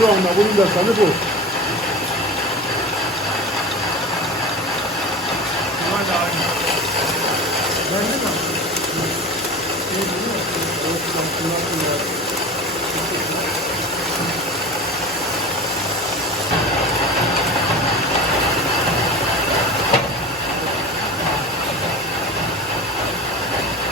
Şu anda bunun deseni bu.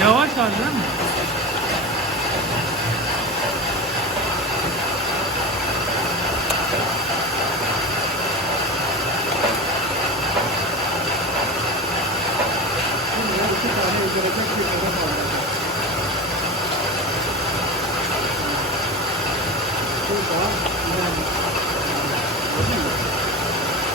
Yavaş var değil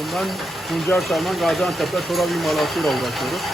Ondan Tuncer Salman Gaziantep'te Çorap imalatıyla uğraşıyoruz.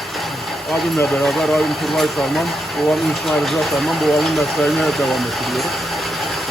Abimle beraber abim Turgay Salman, babam İsmail Rıza Salman, babamın mesleğine devam ettiriyoruz.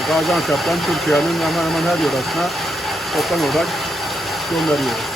Gaziantep'ten Türkiye'nin hemen hemen her yöresine toptan olarak gönderiyoruz.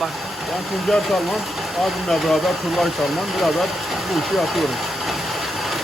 Bak. Ben Tuncer Salman, abimle beraber Turgay Salman beraber bu işi yapıyoruz.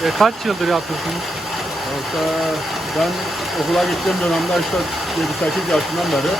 E, kaç yıldır yapıyorsunuz? İşte ben okula gittiğim dönemde işte 7-8 yaşından beri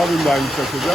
abim de aynı şekilde.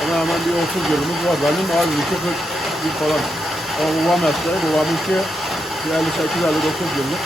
Hemen hemen bir 30 yılımız var. Benim abim 2 40 yıl falan. Ama babam mesleği, babamınki bir 58-59 yıllık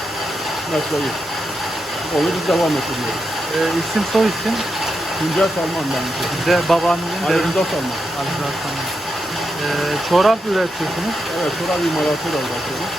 mesleği. Onu biz devam ettiriyoruz. E, isim soy isim Tuncer Salman benimki. de babaannenin Ali derin Rıza Salman. E, çorap üretiyorsunuz. Evet, Tural imalatıyla uğraşıyoruz.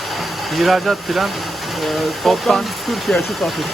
İhracat filan Ee, Toptan- toptan Türkiye için satış.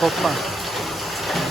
toptan.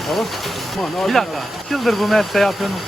Tamam. Bir dakika. Yıldır bu mesleği yapıyorsunuz?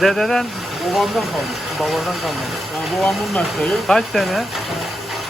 Dededen Babamdan kalmış. babadan kalmadı. Yani babamın mesleği Kaç sene?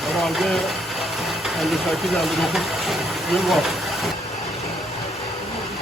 herhalde 58-59 yıl var.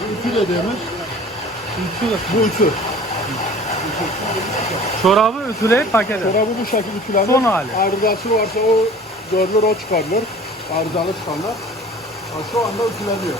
Bu ütü dediğimiz bu ütü. Çorabı ütüleyip paket et. Çorabı bu şekilde ütülenir. Son hali. Arızası varsa o görülür, o çıkarılır. Arızalı çıkanlar. Şu anda ütüleniyor.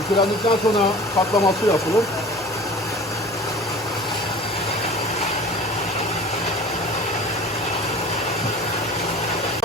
Ütülendikten sonra katlaması yapılır.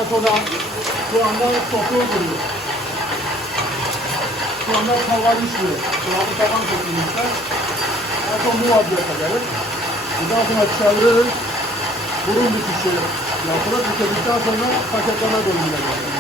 Sonra şu anda topuğu vuruyor. Şu anda tavan işliyor. Çorabı tavan şeklinde. En son bu vaziyete gelir. Bundan sonra çeviririz. Burun bitişi yapılır. Bitirdikten sonra paketleme bölümüne gelir.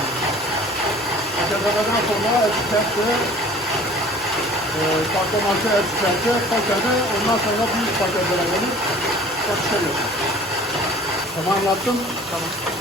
Paketlemeden sonra etikette e, saklaması etikette paketi ondan sonra büyük paketlere gelir. Satışa gelir. Tamam anlattım. Tamam.